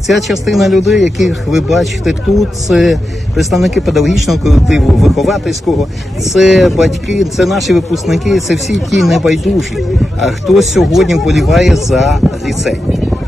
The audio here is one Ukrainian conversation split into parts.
Ця частина людей, яких ви бачите тут, це представники педагогічного колективу, виховательського, це батьки, це наші випускники, це всі ті небайдужі, а хто сьогодні вболіває за ліцей.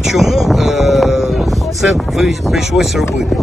Чому е, це ви прийшлось робити?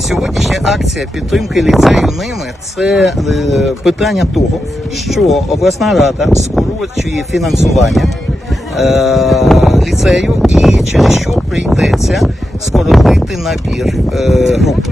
Сьогоднішня акція підтримки ліцею ними це е, питання того, що обласна рада скорочує фінансування е, ліцею і через що прийдеться скоротити набір е, груп.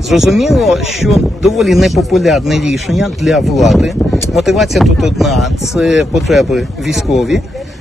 Зрозуміло, що доволі непопулярне рішення для влади. Мотивація тут одна це потреби військові.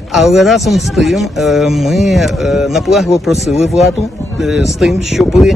Але разом з тим е, ми е, наполегливо просили владу з тим, щоб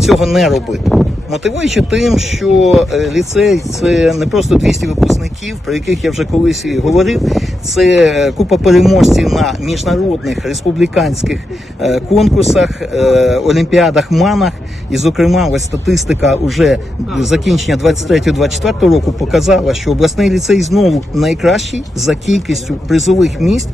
цього не робити. Мотивуючи тим, що е, ліцей це не просто 200 випускників, про яких я вже колись і говорив. Це купа переможців на міжнародних республіканських е, конкурсах, е, олімпіадах, манах. І, зокрема, ось статистика уже закінчення 23-24 року показала, що обласний ліцей знову найкращий за кількістю призових місць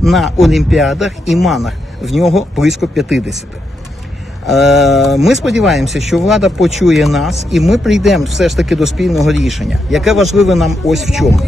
на олімпіадах і манах. В нього близько 50. Е, Ми сподіваємося, що влада почує нас, і ми прийдемо все ж таки до спільного рішення, яке важливе нам ось в чому.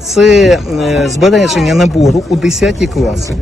Це е, збереження набору у 10 класи,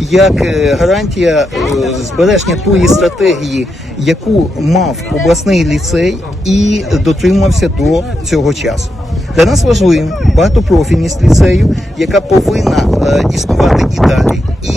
як е, гарантія збереження тої стратегії, яку мав обласний ліцей і дотримався до цього часу. Для нас важливим багатопрофільність ліцею, яка повинна існувати і далі, і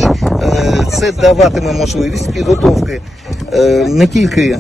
це даватиме можливість підготовки не тільки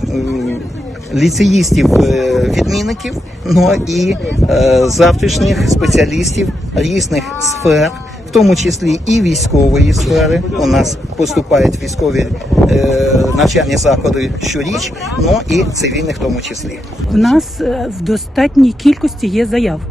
е, відмінників, але і е, завтрашніх спеціалістів різних сфер, в тому числі і військової сфери. У нас поступають військові е, навчальні заклади щоріч, ну і цивільних в тому числі. В нас е, в достатній кількості є заяв.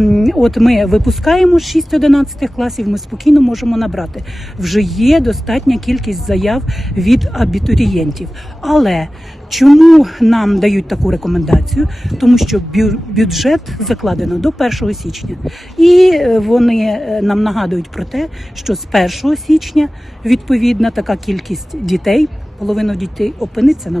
От ми випускаємо 6-11 класів, ми спокійно можемо набрати. Вже є достатня кількість заяв від абітурієнтів. Але чому нам дають таку рекомендацію? Тому що бю- бюджет закладено до 1 січня, і е, вони е, нам нагадують про те, що з 1 січня відповідна така кількість дітей, половина дітей опиниться на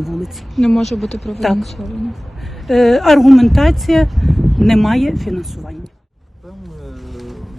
вулиці. Не може бути профінансовано. Е, аргументація немає фінансування. Там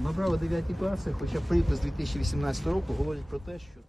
набрали 9 класи, хоча припис 2018 року говорить про те, що